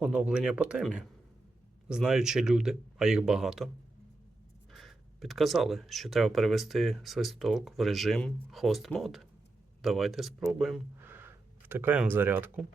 Оновлення по темі. Знаючи люди, а їх багато, підказали, що треба перевести свисток в режим host мод. Давайте спробуємо. Втикаємо в зарядку.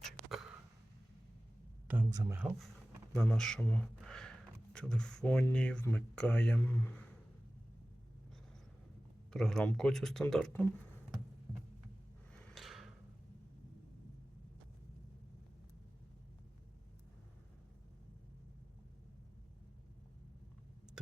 Чик. Так, замигав на нашому телефоні. Вмикаємо програмку цю стандартну.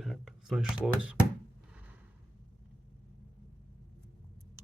Так, знайшлось.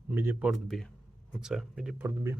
MIDI-порт B. Оце MIDI-порт B.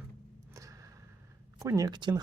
Connecting.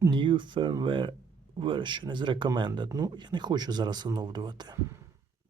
New firmware version is recommended. Ну, я не хочу зараз оновлювати.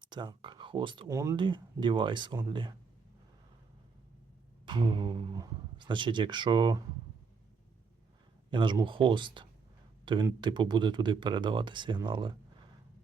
Так, host only, device only. Значить, якщо я нажму host, то він, типу, буде туди передавати сигнали.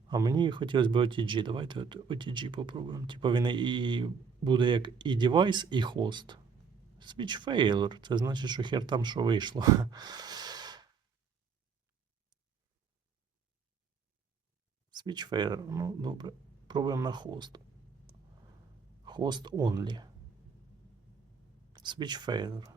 А мені хотілося б OTG. Давайте OTG попробуємо. Типу він і буде як і девайс, і хост. Switch failure. Це значить, що хер там що вийшло. Switch failure. Ну, добре. Пробуємо на хост. Host only. Switch failure.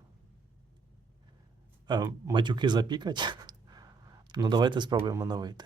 Е, матюки запікать. ну, давайте спробуємо оновити.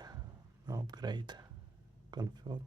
Upgrade. Confirm.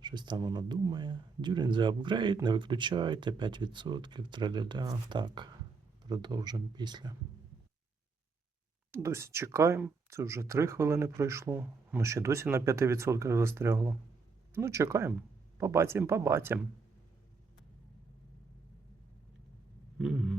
Щось там воно думає. During the upgrade, не виключайте 5%. Траля-ля. Так, продовжимо після. Досі чекаємо. Це вже 3 хвилини пройшло. Ну ще досі на 5% застрягло. Ну, чекаємо. Побачимо, побачимо. Мгм.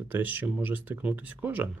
Це те, з чим може стикнутись кожен.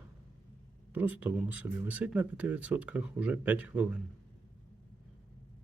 Просто воно собі висить на 5% уже 5 хвилин.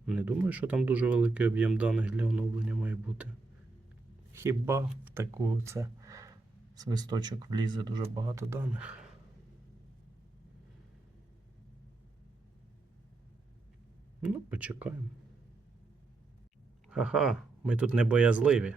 Не думаю, що там дуже великий об'єм даних для оновлення має бути. Хіба в таку це свисточок влізе дуже багато даних. Ну, почекаємо. Ха-ха, ми тут не боязливі.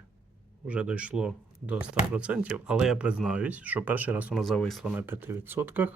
Уже дійшло до 100%, але я признаюсь, що перший раз воно зависло на 5%.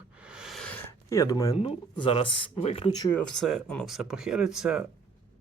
І я думаю, ну, зараз виключу я все, воно все похериться.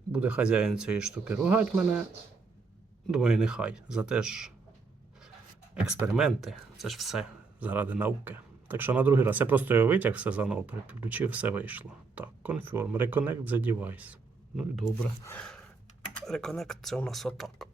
Буде хазяїн цієї штуки ругать мене. Думаю, нехай. Зате ж експерименти, це ж все заради науки. Так що на другий раз я просто його витяг, все заново переключив, все вийшло. Так, confirm, reconnect the device. Ну і добре. Reconnect це у нас отак.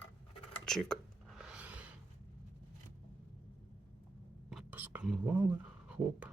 Чик. Посканували. Хоп.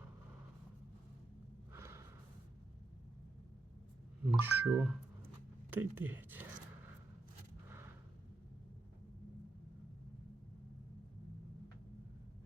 Ну що? Та йди геть.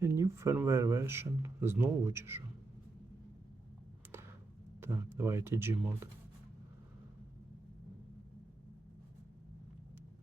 New firmware version. Знову чи що? Так, давай TG мод.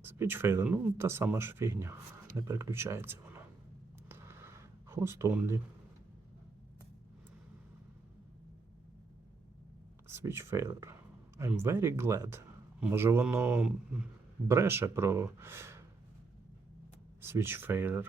Speech failure. Ну, та сама ж фігня. Не переключається воно. Only. Switch failure. I'm very glad. Може воно бреше про Switch failure.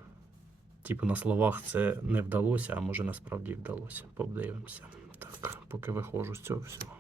Типу на словах це не вдалося, а може насправді вдалося. Подивимося. Так, поки виходжу з цього всього.